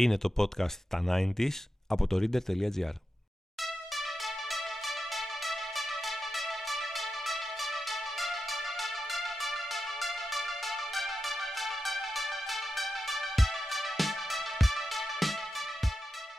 Είναι το podcast τα 90s από το reader.gr.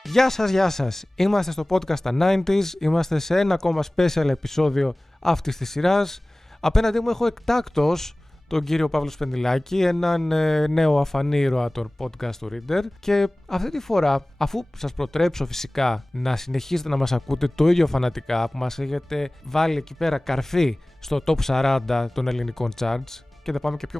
Γεια σας, γεια σας. Είμαστε στο podcast τα 90s, είμαστε σε ένα ακόμα special επεισόδιο αυτής της σειράς. Απέναντί μου έχω εκτάκτος τον κύριο Παύλος Σπενδυλάκη, έναν ε, νέο αφανή ήρωα των podcast του Reader. Και αυτή τη φορά, αφού σας προτρέψω φυσικά να συνεχίσετε να μας ακούτε το ίδιο φανατικά που μας έχετε βάλει εκεί πέρα καρφί στο top 40 των ελληνικών charts, και θα πάμε και πιο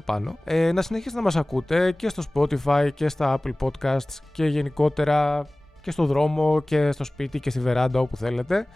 πάνω. Ε, να συνεχίσετε να μας ακούτε και στο Spotify και στα Apple Podcasts και γενικότερα και στο δρόμο και στο σπίτι και στη βεράντα όπου θέλετε.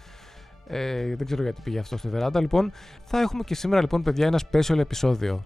Ε, δεν ξέρω γιατί πήγε αυτό στη βεράντα. Λοιπόν, θα έχουμε και σήμερα λοιπόν παιδιά ένα special επεισόδιο.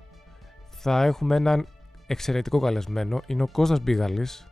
Θα έχουμε έναν εξαιρετικό καλεσμένο. Είναι ο Κώστας Μπίγαλης.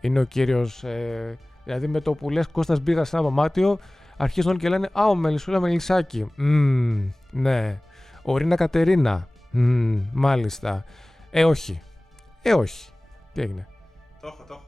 Είναι ο κύριος... Ε, δηλαδή με το που λες Κώστας Μπίγαλης σε ένα δωμάτιο αρχίζουν όλοι και λένε «Α, ο Μελισσούλα Μελισσάκη». Μμμ, ναι. Ο Ρίνα Κατερίνα. Μμμ, μάλιστα. Ε, όχι. Ε, όχι. Τι έγινε; Το έχω, το έχω.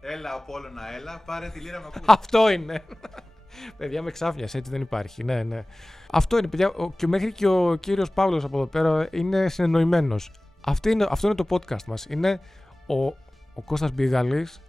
Έλα από όλο να έλα, πάρε τη λίρα με ακούς. Αυτό είναι. Παιδιά με ξάφνιασε, έτσι δεν υπάρχει. Ναι, ναι. Αυτό είναι, παιδιά. Ο- Και μέχρι και ο κύριος Παύλος από εδώ πέρα είναι συνεννοημένος. Αυτό είναι, αυτό είναι το podcast μας. Είναι ο, ο Κώστας Μπίγαλης,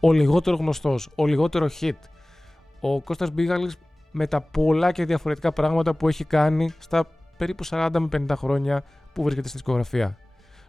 ο λιγότερο γνωστός, ο λιγότερο hit. Ο Κώστας Μπίγαλης με τα πολλά και διαφορετικά πράγματα που έχει κάνει στα περίπου 40 με 50 χρόνια που βρίσκεται στη δισκογραφία.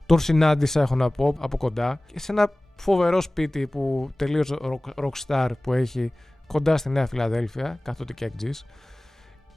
Τον συνάντησα, έχω να πω, από κοντά και σε ένα φοβερό σπίτι που τελείως rock, rockstar που έχει κοντά στη Νέα Φιλαδέλφια, καθότι και εκτζής.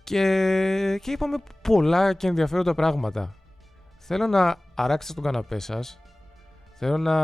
Και, και είπαμε πολλά και ενδιαφέροντα πράγματα. Θέλω να αράξετε τον καναπέ σας. Θέλω να,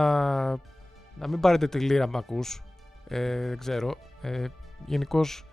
να μην πάρετε τη λύρα μ' ακούς. Ε, δεν ξέρω. Ε, Γενικώς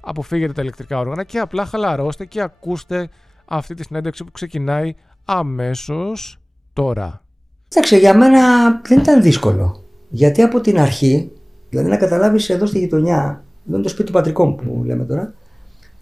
αποφύγετε τα ηλεκτρικά όργανα και απλά χαλαρώστε και ακούστε αυτή τη συνέντευξη που ξεκινάει αμέσως τώρα. Κοίταξε, για μένα δεν ήταν δύσκολο. Γιατί από την αρχή, δηλαδή να καταλάβεις εδώ στη γειτονιά, εδώ είναι το σπίτι του πατρικού μου που λέμε τώρα,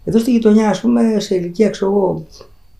εδώ στη γειτονιά, ας πούμε, σε ηλικία, ξέρω εγώ,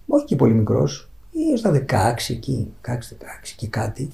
όχι και πολύ μικρός, ή στα 16 εκεί, 16-16 και κάτι,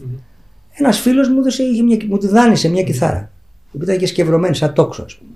ένας φίλος μου, έδωσε- είχε μια, μου τη δάνεισε μια κιθάρα. Που ήταν και σκευρωμένη, σαν τόξο, ας πούμε.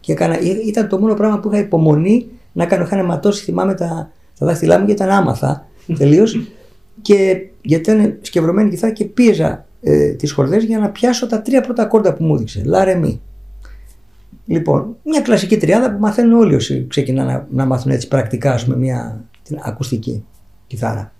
Και έκανα, ή- ήταν το μόνο πράγμα που είχα υπομονή να κάνω. Είχαν ματώσει, θυμάμαι τα, τα δάχτυλά μου και ήταν άμαθα τελείως. και γιατί ήταν σκευρωμένη κιθάρα και πίεζα ε, τις χορδές για να πιάσω τα τρία πρώτα ακόρτα που μου έδειξε. Λα, ρε, μη. Λοιπόν, μια κλασική τριάδα που μαθαίνουν όλοι όσοι ξεκινάνε να, να μάθουν έτσι πρακτικά, ας πούμε, μια την ακουστική κιθάρα.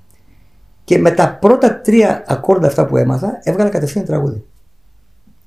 Και με τα πρώτα τρία ακόρτα αυτά που έμαθα, έβγαλα κατευθείαν τραγούδι.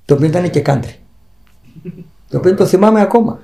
Το οποίο ήταν και country. το οποίο το θυμάμαι ακόμα.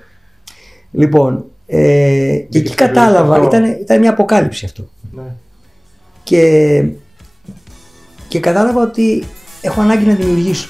Λοιπόν, ε, και εκεί κατάλαβα, ήταν, ήταν μια αποκάλυψη αυτό Ναι. και, και κατάλαβα ότι έχω ανάγκη να δημιουργήσω.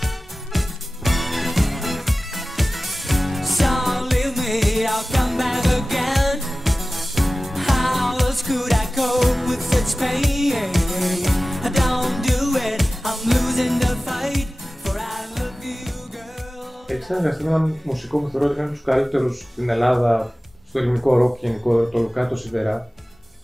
Girl. Έχει συνεργαστεί με έναν μουσικό που θεωρώ ότι είναι από τους καλύτερους στην Ελλάδα στο ελληνικό ροκ γενικότερα, το Λουκάτο Σιδερά.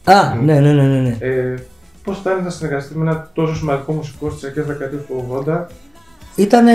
Α, ναι, ναι, ναι, ναι. ναι. Ε, Πώς ήταν να συνεργαστεί με ένα τόσο σημαντικό μουσικό στις αρχές δεκαετίας του 80 Ήτανε,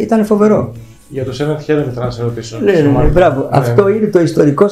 ήτανε φοβερό. για το Seventh Heaven, ήθελα να σε ρωτήσω. Ναι, ναι, ναι, Μάρτιν. μπράβο. Ναι. Αυτό είναι το ιστορικό 45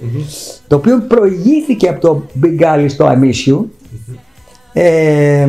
Μμμ. το οποίο προηγήθηκε από το Big Alley στο I Miss You ε,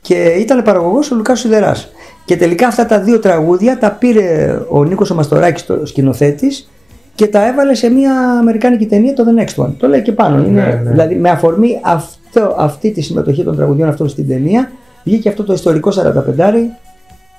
και ήταν παραγωγός ο Λουκάς Σιδεράς. Και τελικά αυτά τα δύο τραγούδια τα πήρε ο Νίκος ο Μαστοράκης, το σκηνοθέτης και τα έβαλε σε μια αμερικάνικη ταινία το The Next One. Το λέει και πάνω. Είναι, Ναι, ναι. Δηλαδή με αφορμή αυτό, αυτή τη συμμετοχή των τραγουδιών αυτών στην ταινία βγήκε αυτό το ιστορικό 45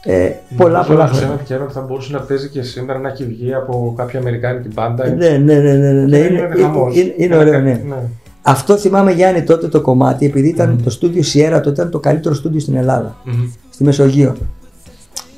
ε, πολλά πολλά Το χρόνια. Seventh Heaven θα μπορούσε να παίζει και σήμερα να έχει βγει από κάποια αμερικάνικη μπάντα. Ναι, ναι, ναι, ναι, ναι, ναι. Και Είναι, χαμός. είναι, είναι ωραίο, ναι. ναι. Αυτό θυμάμαι Γιάννη τότε το κομμάτι, επειδή ήταν το στούντιο Sierra, τότε ήταν το καλύτερο στούντιο στην Ελλάδα, Μμμ. στη Μεσογείο.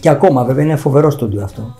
Και ακόμα βέβαια είναι ένα φοβερό στούντιο αυτό.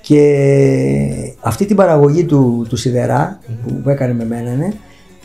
Και αυτή την παραγωγή του, του Σιδερά που, που έκανε με μένα, ναι,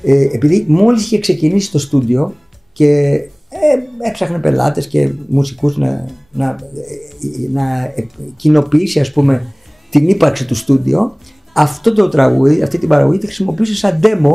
ε, επειδή μόλις είχε ξεκινήσει το στούντιο και ε, έψαχνε πελάτες και μουσικούς να, να, ε, να ε, κοινοποιήσει ας πούμε την ύπαρξη του στούντιο αυτό το τραγούδι, αυτή την παραγωγή τη χρησιμοποιούσε σαν demo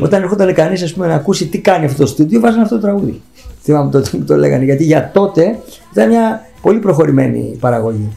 όταν έρχονταν κανείς να ακούσει τι κάνει αυτό το στούντιο, βάζανε αυτό το τραγούδι. Θυμάμαι τότε που το λέγανε. Γιατί για τότε ήταν μια πολύ προχωρημένη παραγωγή.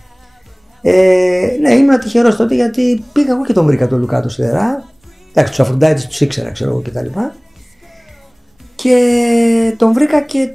Ε, ναι, ήμουν τυχερό τότε γιατί πήγα εγώ και τον βρήκα τον Λουκά το Σιδερά. Εντάξει, τους Αφροντάιτες τους ήξερα, ξέρω εγώ κτλ. Και τον βρήκα και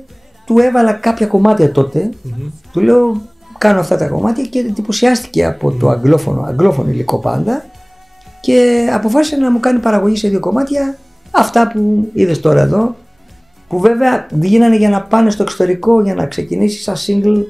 του έβαλα κάποια κομμάτια τότε. Του λέω, κάνω αυτά τα κομμάτια και εντυπωσιάστηκε από το αγγλόφωνο, αγγλόφωνο υλικό πάντα και αποφάσισε να μου κάνει παραγωγή σε δύο κομμάτια αυτά που είδες τώρα εδώ που βέβαια γίνανε για να πάνε στο εξωτερικό για να ξεκινήσει σαν single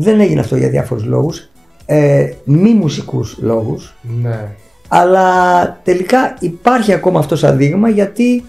δεν έγινε αυτό για διάφορους λόγους ε, μη μουσικούς λόγους Ναι. αλλά τελικά υπάρχει ακόμα αυτό σαν δείγμα γιατί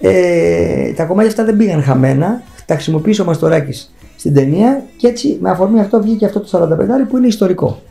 ε, τα κομμάτια αυτά δεν πήγαν χαμένα. Τα χρησιμοποίησε ο Μαστοράκης στην ταινία και έτσι με αφορμή αυτό βγήκε αυτό το 45 που είναι ιστορικό.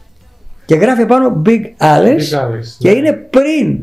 Και γράφει πάνω Big Alice, Big Alice, και ναι. είναι πριν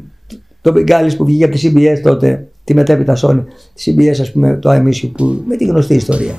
το Big Alice που βγήκε από τη CBS τότε, τη μετέπειτα Sony, τη CBS ας πούμε το I Miss You, που, με τη γνωστή ιστορία.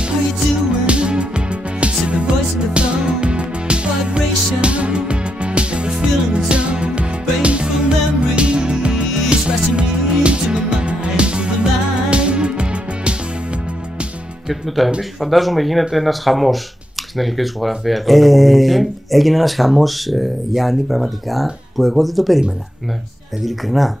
Και με το εμείς φαντάζομαι γίνεται ένας χαμός στην ελληνική δισκογραφία τότε που Ε, βγήκε. έγινε ένας χαμός ε, Γιάννη πραγματικά που εγώ δεν το περίμενα. Ναι. Δηλαδή ειλικρινά.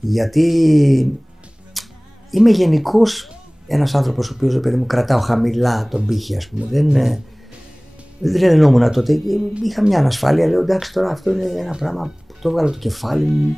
Γιατί είμαι γενικώ ένας άνθρωπος ο οποίος παιδί μου κρατάω χαμηλά τον πύχη, ας πούμε. Δεν, ε, δεν τρελαινόμουν τότε. Είχα μια ανασφάλεια. Λέω εντάξει, τώρα αυτό είναι ένα πράγμα που το έβγαλα το κεφάλι μου.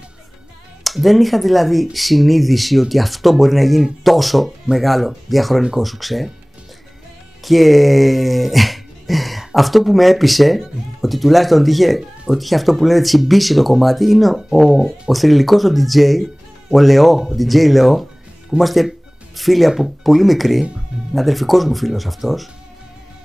Δεν είχα δηλαδή συνείδηση ότι αυτό μπορεί να γίνει τόσο μεγάλο διαχρονικό σουξέ. Και αυτό που με έπεισε, ότι τουλάχιστον ότι είχε, ότι είχε αυτό που λένε τσιμπήσει το κομμάτι, είναι ο, ο θρηλυκός ο DJ, ο Λεό, ο DJ Λεό, που είμαστε φίλοι από πολύ μικροί, είναι αδερφικός μου φίλος αυτός.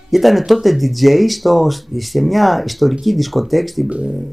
Ήταν τότε DJ στο, σε μια ιστορική δισκοτέκ στην, ε,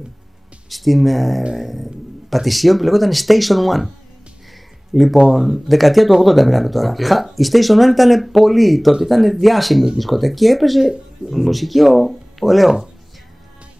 στην ε, Πατησίων που λεγόταν Station One. Λοιπόν, δεκαετία του 80 μιλάμε τώρα. Οκ. Χα- Η Station One ήταν πολύ τότε, ήταν διάσημη δισκοτέκ και έπαιζε μουσική ο, ο Λεό.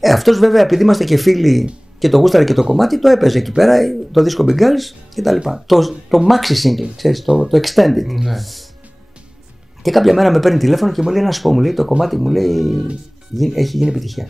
Ε, αυτός βέβαια επειδή είμαστε και φίλοι και το γούσταρε και το κομμάτι, το έπαιζε εκεί πέρα, το δίσκο Big Girls και τα λοιπά. Το, το maxi single, ξέρεις, το, το extended. Ναι. Και κάποια μέρα με παίρνει τηλέφωνο και μου λέει να σου πω, μου λέει το κομμάτι μου λέει γι- έχει γίνει επιτυχία.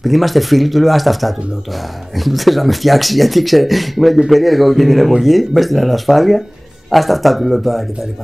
Επειδή είμαστε φίλοι, του λέω άστα αυτά του λέω τώρα. Μου θες να με φτιάξεις, γιατί ξέρει, ήμουν και περίεργο και την εποχή, μέσα στην ανασφάλεια. Άστα αυτά του λέω τώρα κτλ.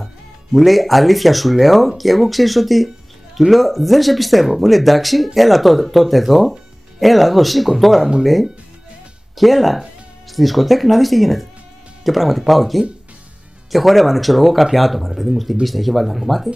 Μου λέει αλήθεια σου λέω και εγώ ξέρεις ότι του λέω δεν σε πιστεύω. Μου λέει εντάξει, έλα τότε, τότε εδώ, έλα εδώ, σήκω τώρα μου λέει και έλα στη δισκοτέκ να δεις τι γίνεται. Και πράγματι πάω εκεί και χορεύανε, ξέρω εγώ, κάποια άτομα. Ρε παιδί μου στην πίστα είχε βάλει ένα κομμάτι.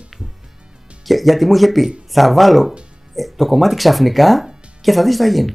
Και, γιατί μου είχε πει, θα βάλω ε, το κομμάτι ξαφνικά και θα δεις τι θα γίνει.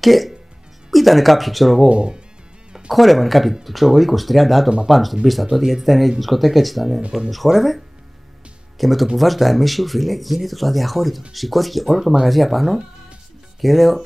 Και ήταν κάποιοι, ξέρω εγώ, χόρευαν κάποιοι, ξέρω εγώ, 20-30 άτομα πάνω στην πίστα τότε, γιατί ήταν η δισκοτέκα έτσι ήταν, ο κόσμος χόρευε. Και με το που βάζω το αμίσιο, φίλε, γίνεται το αδιαχώρητο. Σηκώθηκε όλο το μαγαζί απάνω και λέω,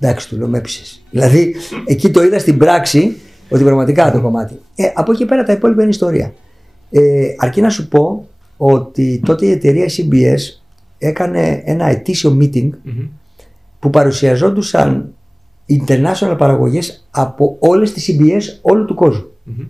εντάξει, του λέω, με έπεισες. Δηλαδή, εκεί το είδα στην πράξη ότι πραγματικά το κομμάτι. Ε, από εκεί πέρα τα υπόλοιπα είναι ιστορία. Ε, αρκεί να σου πω ότι τότε η εταιρεία CBS έκανε ένα ετήσιο meeting Μμμ. που παρουσιαζόντουσαν international παραγωγές από όλες τις CBS όλου του κόσμου. Μμμ.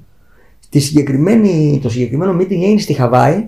Τη συγκεκριμένη, το συγκεκριμένο meeting έγινε στη Χαβάη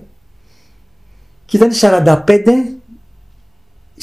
και ήταν 45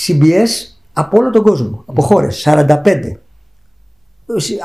CBS από όλο τον κόσμο, από χώρες, 45.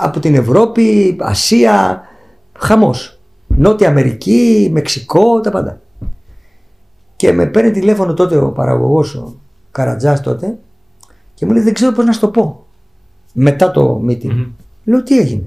Από την Ευρώπη, Ασία, χαμός. Νότια Αμερική, Μεξικό, τα πάντα. Και με παίρνει τηλέφωνο τότε ο παραγωγός, ο Καρατζάς τότε και μου λέει δεν ξέρω πώς να σου το πω. Μετά το meeting. Μμμ. Λέω τι έγινε;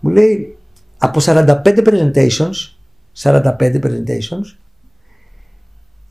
Μου λέει από 45 presentations, 45 presentations,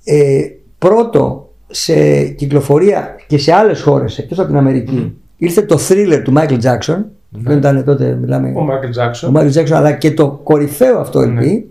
ε, πρώτο σε κυκλοφορία και σε άλλες χώρες εκτός από την Αμερική ήρθε το thriller του Michael Jackson που ήταν τότε μιλάμε Ο Μάικλ ο Τζάξον. Michael Jackson αλλά και το κορυφαίο αυτό Ναι. LP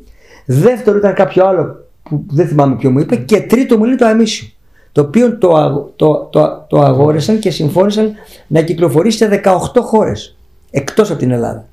δεύτερο ήταν κάποιο άλλο που δεν θυμάμαι ποιο μου είπε και τρίτο μου λέει το Αμίσιο το οποίο το, αγ- το, το, το αγόρεσαν και συμφώνησαν να κυκλοφορήσει σε 18 χώρες εκτός από την Ελλάδα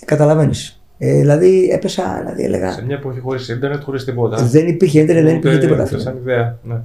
ε, καταλαβαίνεις ε, δηλαδή έπεσα δηλαδή έλεγα Σε μια εποχή χωρίς ίντερνετ, χωρίς τίποτα. δεν υπήρχε ίντερνετ, δεν υπήρχε Ούτε- τίποτα. ούτε φίλε. Σαν ιδέα. Ναι.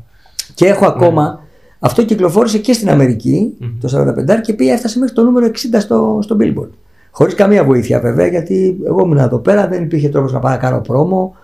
Και έχω ακόμα. Αυτό κυκλοφόρησε και στην αμερικη το 45 και πήγε, έφτασε μέχρι το νούμερο 60 στο, στο Billboard. Χωρίς καμία βοήθεια βέβαια, γιατί εγώ ήμουν εδώ πέρα, δεν υπήρχε τρόπος να πάω να κάνω πρόμο.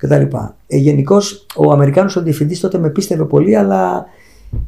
Κτλ. Ε, Γενικώς ο Αμερικάνος ο διευθυντής τότε με πίστευε πολύ, αλλά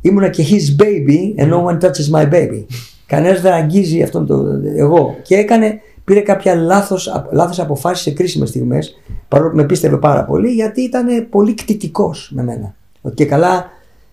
ήμουνα και his baby and no one touches my baby. Κανένας δεν αγγίζει αυτόν τον εγώ. Και έκανε, πήρε κάποια λάθος, λάθος αποφάσεις σε κρίσιμες στιγμές, παρόλο που με πίστευε πάρα πολύ, γιατί ήταν πολύ κτητικός με μένα. Ότι και καλά,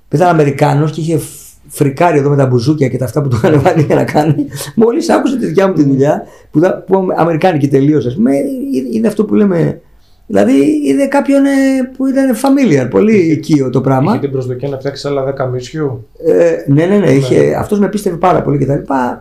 που ήταν Αμερικάνος και είχε φ- φρικάρει εδώ με τα μπουζούκια και τα αυτά που του είχαν βάλει για να κάνει. Μόλις άκουσε τη δικιά μου τη δουλειά, που, δα- που αμερικάνικη τελείως, ας πούμε, είδε- είδε αυτό που λέμε. Δηλαδή είδε κάποιον ε, που ήταν familiar, πολύ οικείο το πράγμα. Είχε την προσδοκία να φτιάξει άλλα 10 μίσιου. Ε, ναι, ναι, ναι, είχε, αυτός με πίστευε πάρα πολύ κτλ.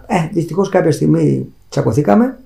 Ε, δυστυχώς κάποια στιγμή τσακωθήκαμε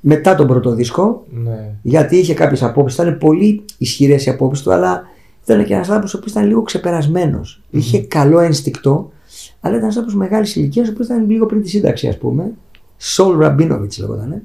μετά τον πρώτο δίσκο Ναι. γιατί είχε κάποιες απόψεις, ήταν πολύ ισχυρές οι απόψεις του αλλά ήταν και ένας άνθρωπος ο οποίος ήταν λίγο ξεπερασμένος. Είχε καλό ένστικτο αλλά ήταν ένας άνθρωπος μεγάλης ηλικίας ο οποίος ήταν λίγο πριν τη σύνταξη ας πούμε. Σολ Ραμπίνοβιτς λεγόταν.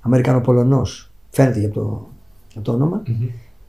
Αμερικανοπολωνός. Φαίνεται και από το, από το όνομα.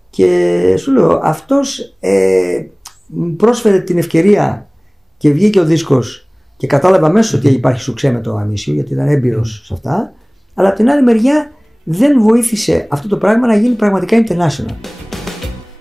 Και σου λέω, αυτός ε, μου πρόσφερε την ευκαιρία και βγήκε ο δίσκος και κατάλαβα αμέσως ότι υπάρχει σουξέ με το Ανίσιο γιατί ήταν έμπειρος σε αυτά. Αλλά από την άλλη μεριά δεν βοήθησε αυτό το πράγμα να γίνει πραγματικά international.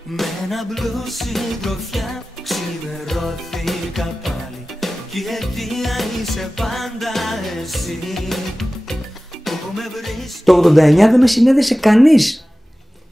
Με ένα μπλου συντροφιά ξημερώθηκα πάλι Κι η αιτία είσαι πάντα εσύ Που με βρίσκεις Το 89 δεν με συνέδεσε κανείς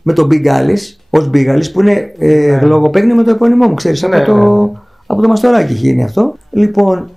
με τον Big Alice, ως Big Alice που είναι ε, Ναι. λογοπαίγνιο με το επώνυμό μου, ξέρεις, Ναι, από, το, ναι, ναι. από το Μαστοράκι έχει γίνει αυτό. Λοιπόν,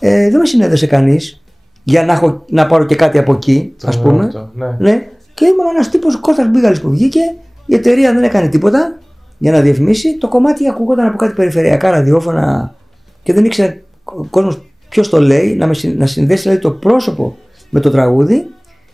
ε, δεν με συνέδεσε κανείς για να, έχω, να πάρω και κάτι από εκεί, ας Το- πούμε. το- ναι. Ναι. Και ήμουν ένας τύπος Κώστας Μπίγαλη που βγήκε. Η εταιρεία δεν έκανε τίποτα για να διαφημίσει. Το κομμάτι ακουγόταν από κάτι περιφερειακά ραδιόφωνα και δεν ήξερε ο κόσμος ποιος το λέει, να, με, συν- να συνδέσει δηλαδή, το πρόσωπο με το τραγούδι.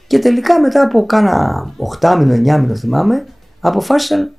Και τελικά μετά από κάνα 8 μήνο, 9 μήνο θυμάμαι, αποφάσισαν.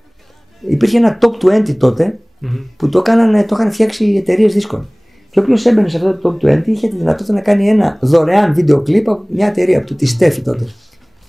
Υπήρχε ένα top 20 τότε Μμμ. που το, έκαναν, το είχαν φτιάξει οι εταιρείες δίσκων. Και όποιος έμπαινε σε αυτό το top 20 είχε τη δυνατότητα να κάνει ένα δωρεάν βίντεο κλιπ από μια εταιρεία, από τη Στέφη τότε.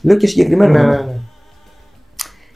Λέω και συγκεκριμένο. Ναι, όνομα. ναι, ναι.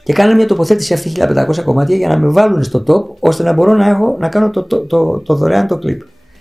Και κάνανε μια τοποθέτηση αυτή 1500 κομμάτια για να με βάλουν στο top ώστε να μπορώ να, έχω, να κάνω το, το, το, το δωρεάν το κλιπ.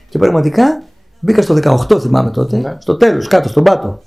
Και πραγματικά μπήκα στο 18 θυμάμαι τότε, Ναι. στο τέλος, κάτω, στον πάτο.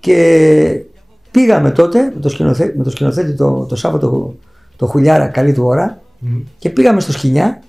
Και πήγαμε τότε με το σκηνοθέτη, με το, σκηνοθέτη το, το Σάββατο το Χουλιάρα, καλή του ώρα, Μμμ. και πήγαμε στο Σκινιά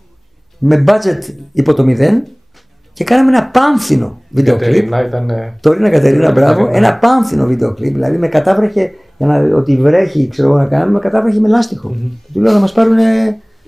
με budget υπό το μηδέν και κάναμε ένα πάμφθινο βίντεο κλιπ. Κατερίνα ήταν. ε, Το Ρίνα Κατερίνα, μπράβο. Κατερίνα. Ένα πάμφθινο βίντεο κλιπ. Δηλαδή με κατάβρεχε για να, ότι βρέχει, ξέρω εγώ να κάνουμε, με κατάβρεχε με λάστιχο. Μμμ. Του λέω να μας πάρουν,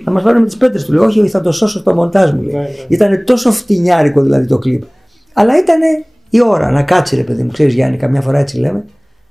να μας πάρουν με τις πέτρες. Του λέω, Όχι, όχι, θα το σώσω στο μοντάζ μου. Λέει. Ναι, ναι. Ήταν τόσο φτηνιάρικο δηλαδή το κλιπ. Αλλά ήταν η ώρα να κάτσει, ρε παιδί μου, ξέρεις Γιάννη, καμιά φορά έτσι λέμε.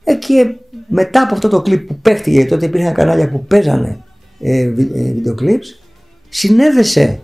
Ε, και μετά από αυτό το κλιπ που παίχτηκε, γιατί τότε υπήρχαν κανάλια που παίζανε ε, βι, ε, βίντεο κλιπς, συνέδεσε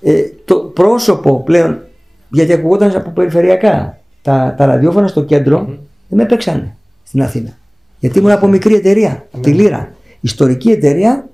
ε, το πρόσωπο πλέον, γιατί ακουγόταν από περιφερειακά. Τα, τα ραδιόφωνα στο κεντρο δεν με παίξανε στην Αθήνα. Γιατί ήμουν από μικρή εταιρεία, από τη Λύρα. Ιστορική εταιρεία,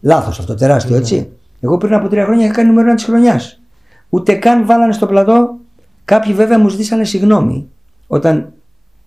λάθος αυτό, τεράστιο έτσι. Εγώ πριν από τρία χρόνια είχα κάνει νούμερο ένα της χρονιάς. Ούτε καν βάλανε στο πλατό. Κάποιοι βέβαια μου ζητήσανε συγγνώμη. Όταν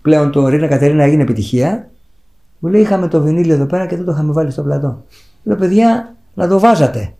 πλέον το Ρίνα Κατερίνα έγινε επιτυχία, μου λέει: Είχαμε το βινίλιο εδώ πέρα και δεν το είχαμε βάλει στο πλατό. Λέω: Παιδιά, να το βάζατε.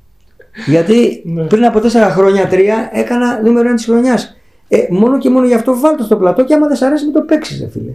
Γιατί Ναι. πριν από τέσσερα χρόνια, τρία, έκανα νούμερο ένα της χρονιάς. Ε, μόνο και μόνο γι' αυτό βάλτε στο πλατό και άμα δεν σ' αρέσει, μην το παίξεις, ρε φίλε.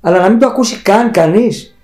Αλλά να μην το ακούσει καν κανείς.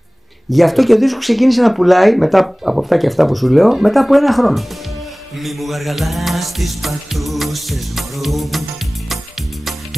Γι' αυτό και ο δίσκος ξεκίνησε να πουλάει μετά από αυτά και αυτά που σου λέω, μετά από ένα χρόνο. Μη μου γαργαλάς τις πατούσες μωρό μου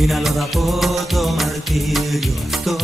Είναι άλλο να πω το μαρτύριο αυτό.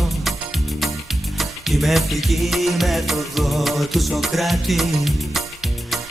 Τη μευτική μέθοδο του Σοκράτη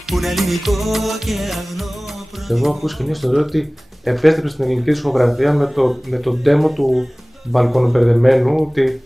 Που είναι ελληνικό και αγνό Εγώ ακούω σκηνή ιστορία ότι επέστρεψε στην ελληνική δισκογραφία με το, με το demo του Μπαλκονοπερδεμένου ότι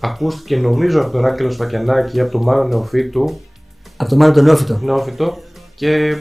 ακούστηκε νομίζω από τον Άκελο Σφακιανάκη ή από τον Μάνο Νεοφίτου, Από το Μάνο τον Νεόφυτο. Νεόφυτο. Και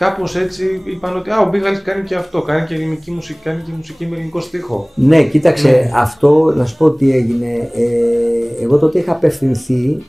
κάπως έτσι είπαν ότι α, ο Μπίγαλης κάνει και αυτό, κάνει και ελληνική μουσική, κάνει και μουσική με ελληνικό στίχο. Ναι, κοίταξε, Ναι. αυτό να σου πω τι έγινε. Ε, εγώ τότε είχα απευθυνθεί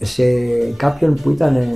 σε κάποιον που ήταν ε,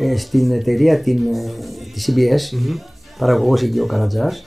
ε, στην εταιρεία την, ε, τη CBS, Μμμ. παραγωγός εκεί ο Καρατζάς.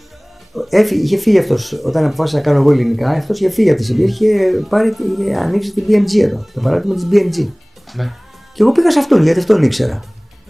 Έφυγε, είχε φύγει αυτός, όταν αποφάσισα να κάνω εγώ ελληνικά, αυτός είχε φύγει από τη CBS, είχε, πάρει, είχε ανοίξει την BMG εδώ, το παράδειγμα της BMG. Ναι. Και εγώ πήγα σε αυτόν, γιατί αυτόν ήξερα.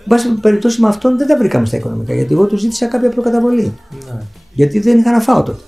Εν πάση περιπτώσει με αυτόν δεν τα βρήκαμε στα οικονομικά, γιατί εγώ του ζήτησα κάποια προκαταβολή. Ναι. Γιατί δεν είχα να φάω τότε.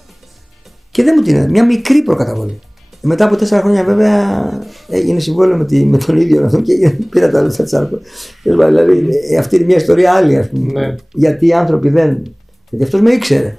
Και δεν μου την έδωσε. Μια μικρή προκαταβολή. Μετά από τέσσερα χρόνια βέβαια έγινε συμβόλαιο με, τη, με τον ίδιο αυτό και πήρα τα λεφτά της Άρκο. Δηλαδή ε, αυτή είναι μια ιστορία άλλη ας πούμε. Ναι. Γιατί οι άνθρωποι δεν. Γιατί αυτός με ήξερε.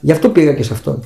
Γι' αυτό πήγα και σε αυτόν.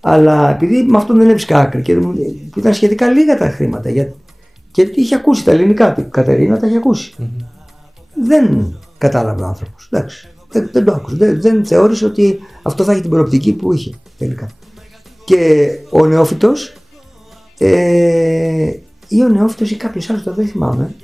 Αλλά επειδή με αυτόν δεν έβρισκα άκρη και μου- ήταν σχετικά λίγα τα χρήματα. Για, και είχε ακούσει τα ελληνικά. Η Κατερίνα τα είχε ακούσει. Δεν κατάλαβε ο άνθρωπος. Εντάξει. Δεν, δεν το άκουσε. Δεν, δεν θεώρησε ότι αυτό θα έχει την προοπτική που είχε τελικά. Και ο νεόφυτος ε, ή ο νεόφυτος ή κάποιος άλλος, το δεν θυμάμαι,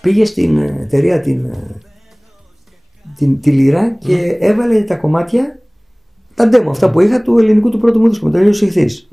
πήγε στην εταιρεία την, ε, την, τη Λύρα και έβαλε τα κομμάτια, τα demo αυτά που είχα του ελληνικού του πρώτου μου δίσκου με τον Ελίο Σιχθής.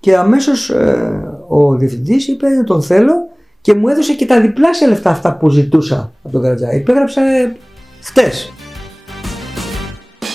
Και αμέσως ε, ο διευθυντής είπε τον θέλω και μου έδωσε και τα διπλάσια λεφτά αυτά που ζητούσα από τον Καρατζά. Υπέγραψα ε, χτες.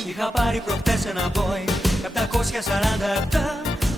Είχα πάρει προχτές ένα boy 747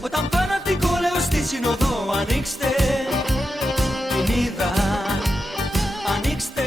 Όταν πάνω απ' την κόλεο στη συνοδό Ανοίξτε την είδα Ανοίξτε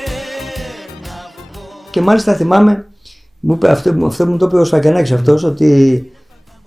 να βγω Και μάλιστα θυμάμαι, μου είπε, αυτό, αυτό μου το είπε ο Σφακιανάκης αυτός, ότι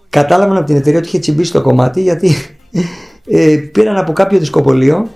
κατάλαβαν από την εταιρεία ότι είχε τσιμπήσει το κομμάτι γιατί ε, πήραν από κάποιο δισκοπολείο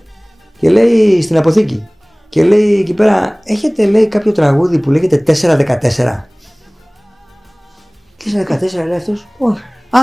και λέει στην αποθήκη και λέει εκεί πέρα έχετε λέει κάποιο τραγούδι που λέγεται 414 414 λέει αυτός όχι α,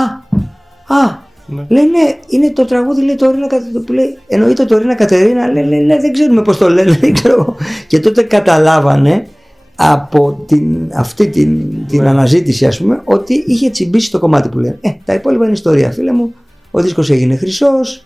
α Ναι. λέει ναι είναι το τραγούδι λέει το Ρίνα Κατερίνα που λέει εννοείται το Ρίνα Κατερίνα λέει, λέει, λέει, δεν ξέρουμε πως το λένε δεν ξέρω και τότε καταλάβανε από την, αυτή την, την αναζήτηση ας πούμε ότι είχε τσιμπήσει το κομμάτι που λένε. Ε, τα υπόλοιπα είναι ιστορία φίλε μου. Ο δίσκος έγινε χρυσός.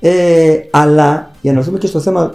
Ε, αλλά για να έρθουμε και στο θέμα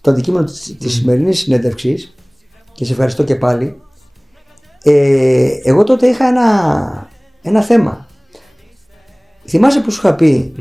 το αντικείμενο της, της σημερινής συνέντευξης και σε ευχαριστώ και πάλι ε, εγώ τότε είχα ένα, ένα θέμα. Θυμάσαι που σου είχα πει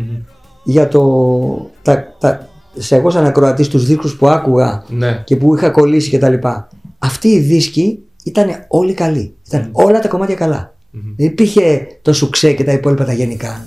για το, τα, τα, σε εγώ σαν ακροατής τους δίσκους που άκουγα Ναι. και που είχα κολλήσει και τα λοιπά. Αυτοί οι δίσκοι ήταν όλοι καλοί. Ήταν όλα τα κομμάτια καλά. Δεν υπήρχε το σουξέ και τα υπόλοιπα τα γενικά.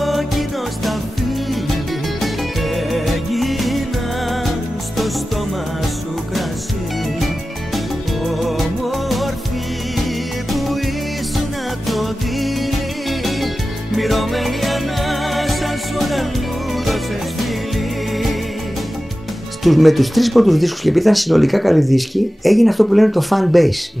Στους, με τους τρεις πρώτους δίσκους και επειδή ήταν συνολικά καλοί δίσκοι έγινε αυτό που λένε το fan base.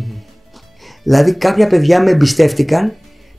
Δηλαδή κάποια παιδιά με εμπιστεύτηκαν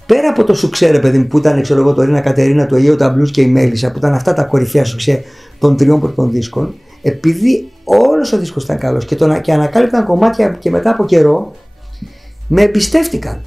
πέρα από το σουξέ ρε παιδί μου που ήταν ξέρω εγώ το Ρίνα Κατερίνα, το Αιγαίο Ταμπλούς και η Μέλισσα που ήταν αυτά τα κορυφαία σουξέ των τριών πρώτων δίσκων επειδή όλος ο δίσκος ήταν καλός και, τον, και ανακάλυπταν κομμάτια και μετά από καιρό με εμπιστεύτηκαν.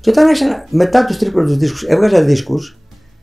Και όταν άρχισα μετά τους τρεις πρώτους δίσκους έβγαζα δίσκους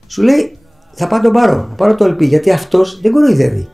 σου λέει θα πάω τον πάρω, θα πάρω το LP γιατί αυτός δεν κοροϊδεύει.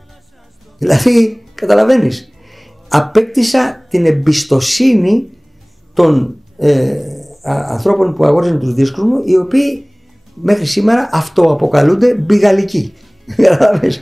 Δηλαδή, καταλαβαίνεις, απέκτησα την εμπιστοσύνη των ε, α- ανθρώπων που αγόρισαν τους δίσκους μου, οι οποίοι μέχρι σήμερα αυτοαποκαλούνται μπιγαλικοί. Καταλαβαίνεις.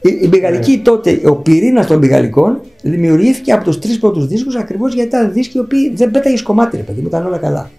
Η, η μπιγαλική τότε, ο πυρήνας των μπιγαλικών δημιουργήθηκε από τους τρεις πρώτους δίσκους ακριβώς γιατί ήταν δίσκοι οι οποίοι δεν πέταγες κομμάτι ρε παιδί μου, ήταν όλα καλά.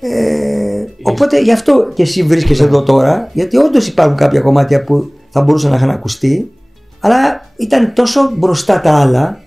Ε, οπότε γι' αυτό και εσύ βρίσκεσαι εδώ τώρα, γιατί όντως υπάρχουν κάποια κομμάτια που θα μπορούσαν να είχαν ακουστεί, αλλά ήταν τόσο μπροστά τα άλλα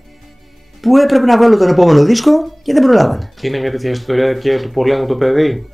που έπρεπε να βάλω τον επόμενο δίσκο και δεν προλάβανε. Είναι μια τέτοια ιστορία και του πολέμου το παιδί.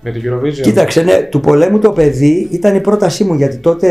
Με το Eurovision. Κοίταξε, ναι, του πολέμου το παιδί ήταν η πρότασή μου γιατί τότε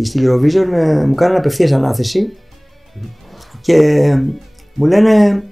ε, στη Eurovision ε, μου κάνανε απευθείας ανάθεση και ε, μου λένε,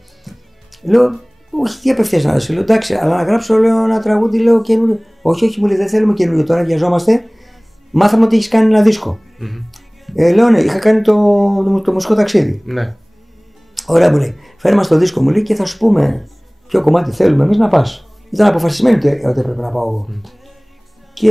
λέω, όχι τι απευθείας ανάθεση, λέω εντάξει, αλλά να γράψω λέω, ένα τραγούδι, λέω καινούριο. Όχι, όχι, μου λέει δεν θέλουμε καινούριο τώρα, βιαζόμαστε. Μάθαμε ότι έχεις κάνει ένα δίσκο. Μμμ. Ε, λέω ναι, είχα κάνει το, το, το μουσικό ταξίδι. Ναι. Ωραία μου λέει. Φέρε μας το δίσκο μου λέει και θα σου πούμε ποιο κομμάτι θέλουμε εμείς να πας. Ήταν αποφασισμένοι ότι, ότι έπρεπε να πάω εγώ. Και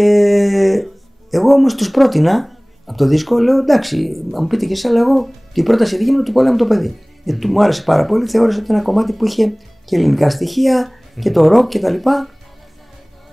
εγώ όμως τους πρότεινα από το δίσκο, λέω εντάξει, να μου πείτε και εσείς, αλλά εγώ την πρόταση δική μου είναι του πολέμου το παιδί. Γιατί του μου άρεσε πάρα πολύ, θεώρησα ότι ήταν ένα κομμάτι που είχε και ελληνικά στοιχεία και το ροκ και τα λοιπά.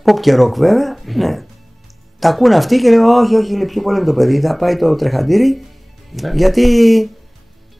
Pop και ροκ βέβαια, ναι. Τα ακούνε αυτοί και λέω όχι, όχι, λέει, πιο πολέμου το παιδί, θα πάει το τρεχαντήρι Ναι. γιατί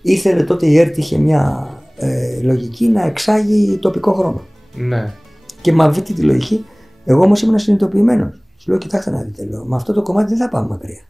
ήθελε τότε η ΕΡΤ είχε μια ε, λογική να εξάγει τοπικό χρώμα. Ναι. Και με αυτή τη λογική, εγώ όμως ήμουν συνειδητοποιημένος. Σου λέω, κοιτάξτε να δείτε, λέω, με αυτό το κομμάτι δεν θα πάμε μακριά.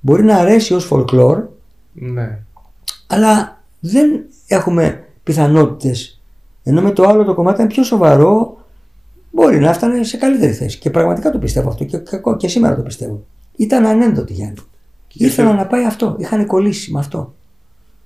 Μπορεί να αρέσει ως folklore, Ναι. αλλά δεν έχουμε πιθανότητες Ενώ με το άλλο το κομμάτι ήταν πιο σοβαρό, μπορεί να έφτανε σε καλύτερη θέση. Και πραγματικά το πιστεύω αυτό και, και, και σήμερα το πιστεύω. Ήταν ανένδοτη Γιάννη. Ήθελαν να πάει αυτό. Είχαν κολλήσει με αυτό.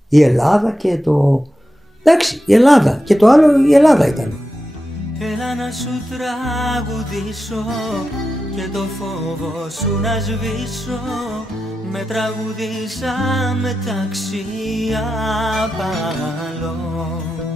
Η Ελλάδα και το. Εντάξει, η Ελλάδα. Και το άλλο η Ελλάδα ήταν. Έλα να σου τραγουδήσω και το φόβο σου να σβήσω με τραγουδίσα μεταξύ απαλών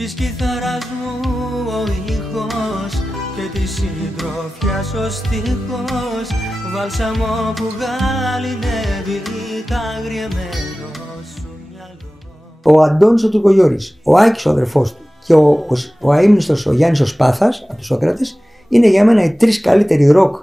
Της κιθάρας μου ο ήχος και της συντροφιάς ο στίχος Βάλσαμο που γαλινεύει τα αγριεμένο σου μυαλό Ο Αντώνης ο Τουρκογιώρης, ο Άκης ο αδερφός του και ο, ο, ο αείμνηστος ο Γιάννης ο Σπάθας από τους Σόκρατες είναι για μένα οι τρεις καλύτεροι ροκ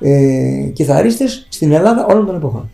ε, κιθαρίστες στην Ελλάδα όλων των εποχών.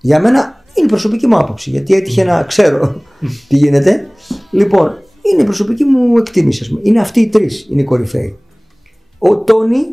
Για μένα είναι η προσωπική μου άποψη γιατί έτυχε να ξέρω τι γίνεται. Λοιπόν, είναι η προσωπική μου εκτίμηση. ας πούμε. Είναι αυτοί οι τρεις, είναι οι κορυφαίοι. Ο Τόνι,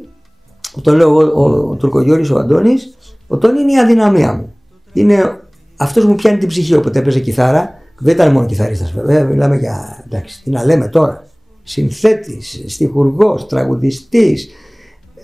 το λέω εγώ, ο, ο Τουρκογιώρης, ο Αντώνης, ο Τόνι είναι η αδυναμία μου. Είναι αυτός που μου πιάνει την ψυχή όποτε έπαιζε κιθάρα. Δεν ήταν μόνο κιθαρίστας βέβαια, μιλάμε για, εντάξει, τι να λέμε τώρα. Συνθέτης, στιχουργός, τραγουδιστής,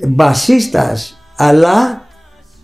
μπασίστας, αλλά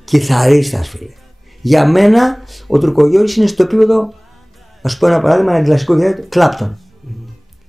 κιθαρίστας φίλε. Για μένα ο Τουρκογιώρης είναι στο επίπεδο, να σου πω ένα παράδειγμα, ένα κλασικό γυαλί, Κλάπτον.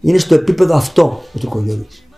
Είναι στο επίπεδο αυτό ο Τουρκογιώρης.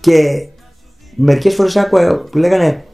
Και μερικές φορές άκουγα που λέγανε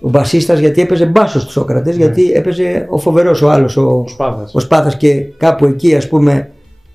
ο μπασίστας γιατί έπαιζε μπάσος στους Σόκρατες, γιατί έπαιζε ο φοβερός ο άλλος, ο, Σπάθας. ο Σπάθας και κάπου εκεί ας πούμε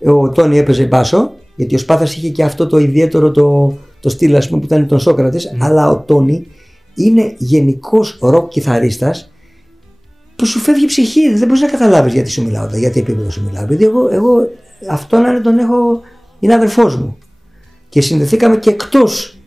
ο Τόνι έπαιζε μπάσο, γιατί ο Σπάθας είχε και αυτό το ιδιαίτερο το, το στυλ ας πούμε που ήταν τον Σόκρατες, αλλά ο Τόνι είναι γενικός ροκ κιθαρίστας που σου φεύγει η ψυχή, δεν μπορείς να καταλάβεις γιατί σου μιλάω, για τι επίπεδο σου μιλάω. Επειδή εγώ, εγώ αυτόν είναι τον έχω, είναι αδερφός μου. Και συνδεθήκαμε και εκτός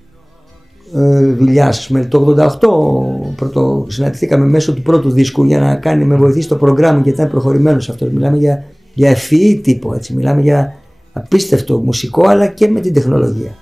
ε, δουλειά. Με το 88 πρώτο, συναντηθήκαμε μέσω του πρώτου δίσκου για να κάνει με βοηθήσει το πρόγραμμα γιατί ήταν προχωρημένος αυτός. Μιλάμε για, για ευφυή τύπο, έτσι. Μιλάμε για απίστευτο μουσικό αλλά και με την τεχνολογία.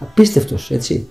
Απίστευτος, έτσι.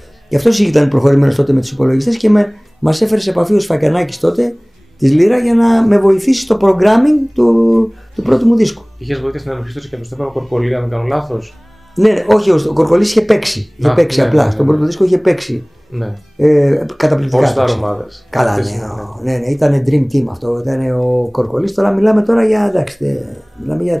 Γι' αυτό ήταν προχωρημένος τότε με τους υπολογιστές και με, μας έφερε σε επαφή ο Σφακιανάκης τότε της Λύρα για να με βοηθήσει στο programming του, του πρώτου μου δίσκου. Είχες βοήθεια στην ενοχή και τον Στέφανο Κορκολί, αν δεν κάνω λάθος. Ναι, ναι, όχι, ο, ο Κορκολής είχε παίξει. Είχε Α, παίξει ναι, απλά. ναι, ναι. Στον πρώτο δίσκο είχε παίξει. Ναι. Ε, καταπληκτικά. All Star παίξει. ομάδες. Καλά, ναι, ο- ναι, ναι, ήταν dream team αυτό. Ήταν ο Κορκολής. Τώρα μιλάμε τώρα για, εντάξει, τε- μιλάμε για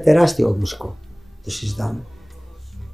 τεράστιο μουσικό. Το συζητάμε.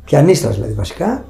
Πιανίστας δηλαδή βασικά.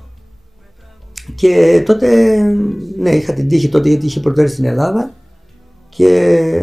Και τότε, ναι, είχα την τύχη τότε γιατί είχε πρωτοέρθει στην Ελλάδα και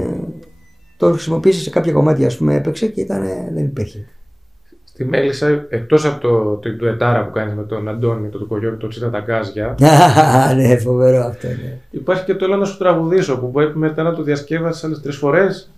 το χρησιμοποίησε σε κάποια κομμάτια, ας πούμε, έπαιξε και ήταν, δεν υπήρχε. Στη Μέλισσα, εκτός από το, το, το ετάρα που κάνεις με τον Αντώνη, το Τουρκογιώρη, το Τσίτα τα Γκάζια, ναι, φοβερό αυτό, ναι. υπάρχει και το Έλα να σου τραγουδήσω που πρέπει μετά να το διασκεύασες άλλες τρεις φορές.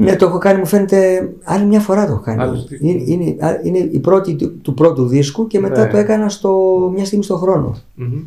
Ναι, το έχω κάνει, μου φαίνεται. Άλλη μια φορά το έχω κάνει. Άλλη τι- Είναι, είναι, α- είναι η πρώτη του, του πρώτου δίσκου και μετά Ναι. το έκανα στο, μια στιγμή στον χρόνο.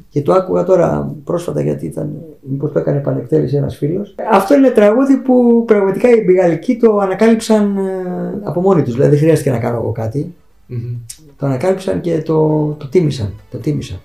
Και το άκουγα τώρα πρόσφατα γιατί ήταν. Μήπως το έκανε επανεκτέλεση ένας φίλος. Αυτό είναι τραγούδι που πραγματικά οι Μπιγαλικοί το ανακάλυψαν ε, από μόνοι τους. Δηλαδή δεν χρειάστηκε να κάνω εγώ κάτι. Το ανακάλυψαν και το, το τίμησαν. Το τίμησαν.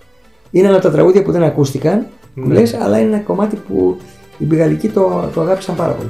Είναι ένα από τα τραγούδια που δεν ακούστηκαν, που Ναι. λες, αλλά είναι ένα κομμάτι που οι Μπιγαλικοί το, το αγάπησαν πάρα πολύ.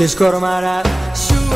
Της κορμάρα σου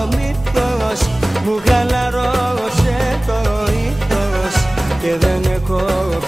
ο μύθος μου χαλαρώσει το ήθος και δεν έχω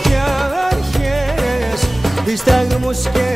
πια αρχές. Δισταγμούς και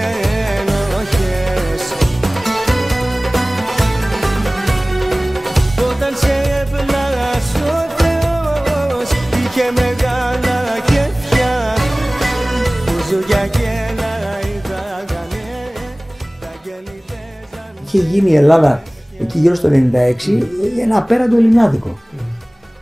είχε γίνει η Ελλάδα εκεί γύρω στο 96 ένα απέραντο ελληνάδικο.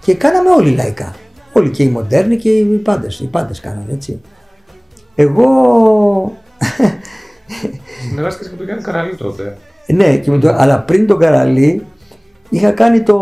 Και κάναμε όλοι λαϊκά. Όλοι και οι μοντέρνοι και οι πάντες. Οι πάντες κάνανε έτσι. Εγώ... Συνεργάστηκε με τον Γιάννη Καραλή τότε. ναι, και με το, αλλά πριν τον Καραλή είχα κάνει το,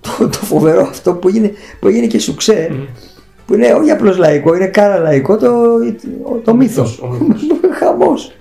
το, το φοβερό αυτό που έγινε, που έγινε και σουξέ. Που είναι όχι απλώς λαϊκό, είναι κάρα λαϊκό το, το μύθος. μύθος, ο μύθος. Χαμός.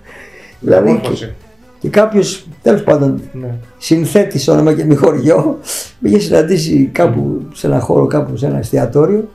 Δηλαδή και, Μόρφωση. Και κάποιος τέλος πάντων Ναι. συνθέτης όνομα και μη χωριό, με είχε συναντήσει κάπου σε ένα χώρο, κάπου σε ένα εστιατόριο.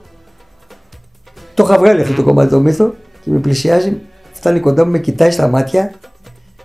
Το είχα βγάλει αυτό το κομμάτι το μύθο και με πλησιάζει, φτάνει κοντά μου, με κοιτάει στα μάτια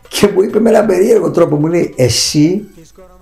και μου είπε με έναν περίεργο τρόπο, μου λέει, εσύ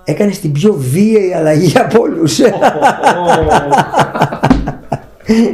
έκανες την πιο βίαιη αλλαγή από όλους.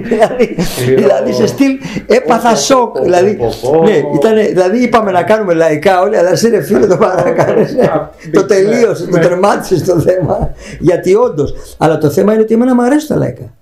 Δηλαδή, δηλαδή σε στυλ έπαθα σοκ. Δηλαδή, ναι, ήτανε, δηλαδή είπαμε να κάνουμε λαϊκά όλοι, αλλά σε ρε φίλε το παρακάνες. το τελείωσε, το τερμάτισε το θέμα. Γιατί όντως. Αλλά το θέμα είναι ότι εμένα μου αρέσουν τα λαϊκά.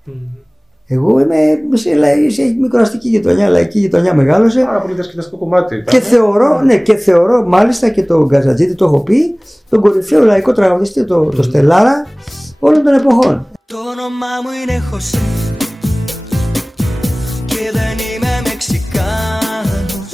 Εγώ είμαι σε, λαϊ- σε μικροαστική γειτονιά, λαϊκή γειτονιά μεγάλωσε. Πάρα πολύ διασκεδαστικό κομμάτι. Και θεωρώ, ναι, και θεωρώ μάλιστα και τον Γκαζατζίτη το έχω πει, τον κορυφαίο λαϊκό τραγουδιστή, το, το Στελάρα όλων των εποχών. Το όνομά μου είναι Χωσέ Και δεν είμαι Μεξικάνος.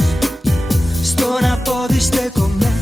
Στον απόδι στέκομαι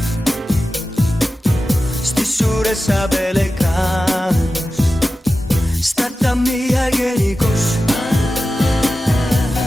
Στις ουρές αμπελεκάνος. Στα ταμεία γενικώς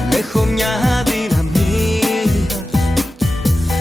Έχω μια αδυναμία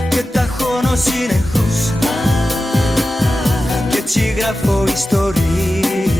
Και τα χώνω συνεχώς. Και έτσι γράφω ιστορία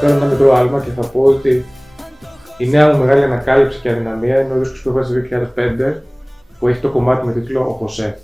κάνω ένα μικρό άλμα και θα πω ότι η νέα μου μεγάλη ανακάλυψη και αδυναμία είναι ο δίσκος που έβγαζε το 2005 που έχει το κομμάτι με τίτλο Ο Χωσέ.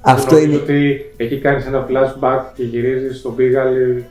Αυτό Νομίζω είναι. ότι έχει κάνεις ένα flashback και γυρίζεις στον Πίγαλη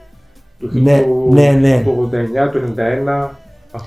του Ναι, του- ναι, ναι. του 89, του 91. Α,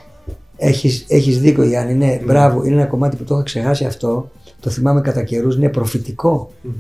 Έχεις, έχεις δίκιο Γιάννη, ναι, μπράβο. Είναι ένα κομμάτι που το είχα ξεχάσει αυτό. Το θυμάμαι κατά καιρούς, ναι, προφητικό. μμμ.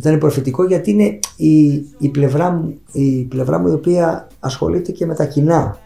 Ήταν προφητικό γιατί είναι η, η, πλευρά μου, η πλευρά μου η οποία ασχολείται και με τα κοινά.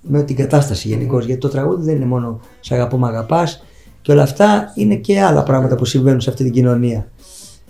Με την κατάσταση γενικώς. Γιατί το τραγούδι δεν είναι μόνο σε αγαπώ με αγαπάς και όλα αυτά είναι και άλλα πράγματα που συμβαίνουν σε αυτή την κοινωνία.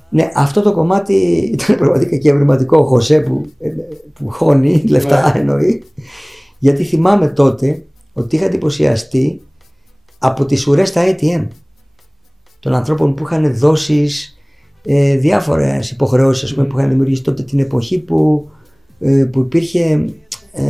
Ναι, αυτό το κομμάτι ήταν πραγματικά και ευρηματικό. Ο Χωσέ που, ε, που χώνει λεφτά εννοεί. Γιατί θυμάμαι τότε ότι είχα εντυπωσιαστεί από τις ουρές στα ATM των ανθρώπων που είχαν δώσει ε, διάφορες υποχρεώσεις ας πούμε, που είχαν δημιουργήσει τότε την εποχή που, ε, που υπήρχε ε,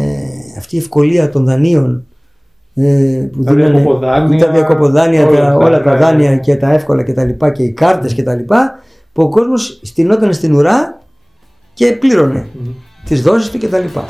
αυτή η ευκολία των δανείων ε, που Τα δίνανε- διακοποδάνεια, τα διακοποδάνεια, όλα τα- αυτά, όλα τα ναι, δάνεια ναι. και τα εύκολα και τα λοιπά και οι κάρτες και τα λοιπά που ο κόσμος στυνόταν στην ουρά και πλήρωνε Μμμ. τις δόσεις του και τα λοιπά.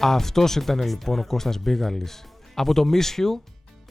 Ασφάλεια Αυτός ήταν λοιπόν ο Κώστας Μπίγαλης. Από το Miss You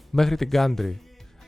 μέχρι την Country.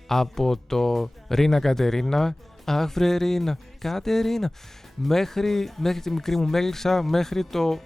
Από το Ρίνα Κατερίνα, αχ βρε Ρίνα, Κατερίνα, μέχρι, μέχρι τη μικρή μου μέλισσα, μέχρι το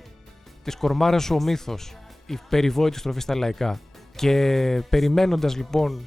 της κορμάρας σου ο μύθος, η περιβόητη στροφή στα λαϊκά. Και περιμένοντας λοιπόν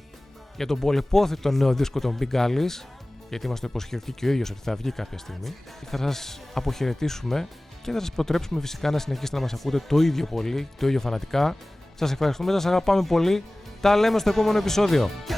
για τον πολυπόθητο νέο δίσκο των Big Alice, γιατί μας το υποσχεθεί και ο ίδιος ότι θα βγει κάποια στιγμή, θα σας αποχαιρετήσουμε και θα σας προτρέψουμε φυσικά να συνεχίσετε να μας ακούτε το ίδιο πολύ, το ίδιο φανατικά. Σας ευχαριστούμε, σας αγαπάμε πολύ. Τα λέμε στο επόμενο επεισόδιο. Κι